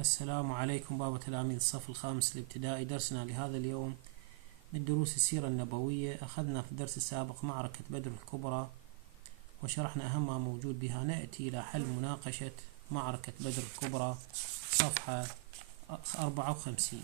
السلام عليكم بابا تلاميذ الصف الخامس الابتدائي. درسنا لهذا اليوم من دروس السيرة النبوية. أخذنا في الدرس السابق معركة بدر الكبرى وشرحنا أهم ما موجود بها. نأتي إلى حل مناقشة معركة بدر الكبرى صفحة أربعة وخمسين.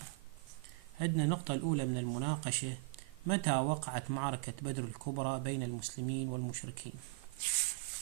عندنا النقطة الأولى من المناقشة. متى وقعت معركة بدر الكبرى بين المسلمين والمشركين؟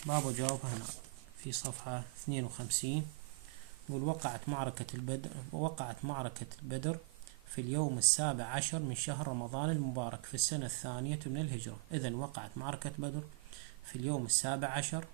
بابا جاوب هنا في صفحة اثنين وخمسين. يقول وقعت معركة البدر وقعت معركة البدر في اليوم السابع عشر من شهر رمضان المبارك في السنة الثانية من الهجرة. إذا وقعت معركة بدر في اليوم السابع عشر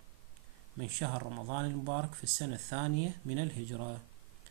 من شهر رمضان المبارك في السنة الثانية من الهجرة.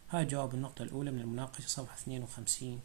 هاي جواب النقطة الأولى من المناقشة صفحة 52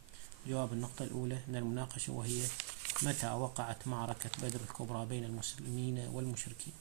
جواب النقطة الأولى من المناقشة وهي متى وقعت معركة بدر الكبرى بين المسلمين والمشركين؟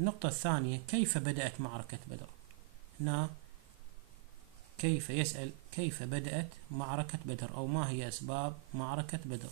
النقطة الثانية كيف بدأت معركة بدر؟ هنا كيف يسأل؟ كيف بدأت معركة بدر؟ أو ما هي أسباب معركة بدر؟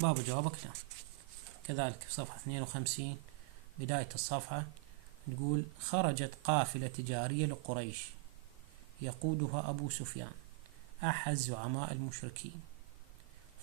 باب جوابك نعم. كذلك في صفحة 52 بداية الصفحة نقول خرجت قافلة تجارية لقريش يقودها أبو سفيان أحد زعماء المشركين.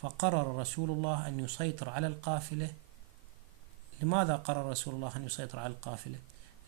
فقرر رسول الله أن يسيطر على القافلة. لماذا قرر رسول الله أن يسيطر على القافلة؟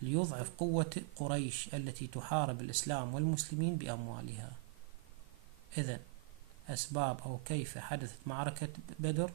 ليضعف قوة قريش التي تحارب الإسلام والمسلمين بأموالها. إذا أسباب أو كيف حدثت معركة بدر؟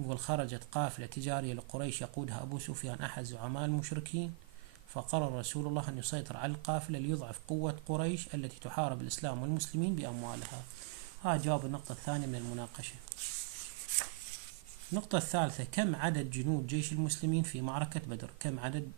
يقول خرجت قافلة تجارية لقريش يقودها أبو سفيان أحد زعماء المشركين. فقرر رسول الله أن يسيطر على القافلة ليضعف قوة قريش التي تحارب الإسلام والمسلمين بأموالها. هذا جواب النقطة الثانية من المناقشة. النقطة الثالثة كم عدد جنود جيش المسلمين في معركة بدر؟ كم عدد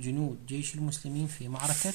جنود جيش المسلمين في معركة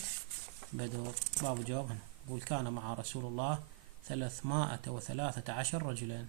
بدر. باب جواب. هنا يقول كان مع رسول الله ثلاثمائة وثلاثة عشر رجلا.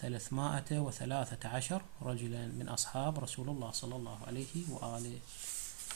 ثلاثمائة وثلاثة عشر رجلا من أصحاب رسول الله صلى الله عليه وآله.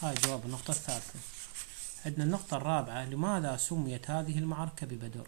هاي جواب النقطة الثالثة. عندنا النقطة الرابعة لماذا سميت هذه المعركة ببدر؟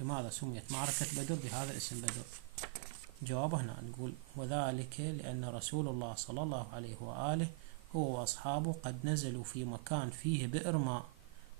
لماذا سميت معركة بدر بهذا الاسم بدر؟ جواب هنا. نقول وذلك لأن رسول الله صلى الله عليه وآله هو وأصحابه قد نزلوا في مكان فيه بئر ماء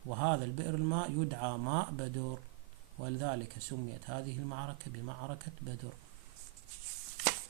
وهذا البئر الماء يدعى ماء بدر ولذلك سميت هذه المعركة بمعركة بدر.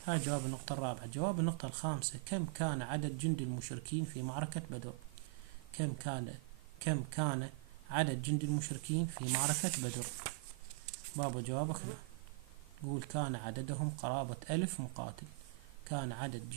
هذا جواب النقطة الرابعة. جواب النقطة الخامسة. كم كان عدد جند المشركين في معركة بدر؟ كم كان كم كان عدد جند المشركين في معركة بدر؟ بابا جوابك نقول كان عددهم قرابة ألف مقاتل. كان عدد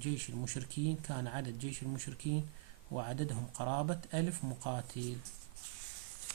جيش المشركين كان عدد جيش المشركين وعددهم قرابة ألف مقاتل.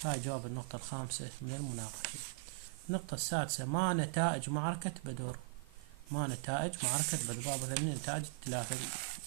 هاي جواب النقطة الخامسة من المناقشة. النقطة السادسة ما نتائج معركة بدر؟ ما نتائج معركة بدر؟ باب النتائج ثلاثة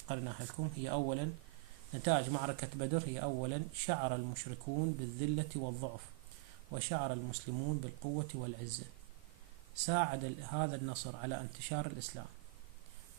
قرناها لكم هي أولا نتائج معركة بدر هي أولا شعر المشركون بالذلة والضعف وشعر المسلمون بالقوة والعزة. ساعد هذا النصر على انتشار الإسلام.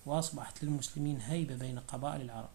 وأصبحت للمسلمين هيبة بين قبائل العرب.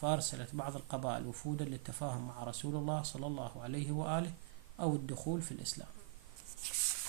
فأرسلت بعض القبائل وفودا للتفاهم مع رسول الله صلى الله عليه وآله أو الدخول في الإسلام.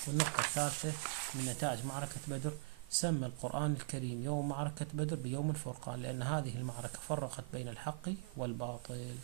والنقطة الثالثة من نتائج معركة بدر سمى القرآن الكريم يوم معركة بدر بيوم الفرقان لأن هذه المعركة فرقت بين الحق والباطل.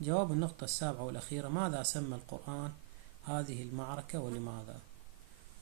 جواب النقطة السابعة والأخيرة ماذا سمى القرآن؟ هذه المعركة ولماذا؟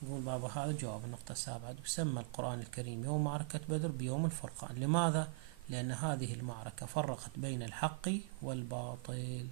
نقول بابا هذا جواب النقطة السابعة. سمى القرآن الكريم يوم معركة بدر بيوم الفرقان. لماذا؟ لأن هذه المعركة فرقت بين الحق والباطل.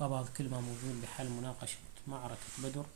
بابا هذا كلمة موجود بحل مناقشة معركة بدر.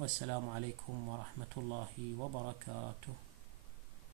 والسلام عليكم ورحمة الله وبركاته.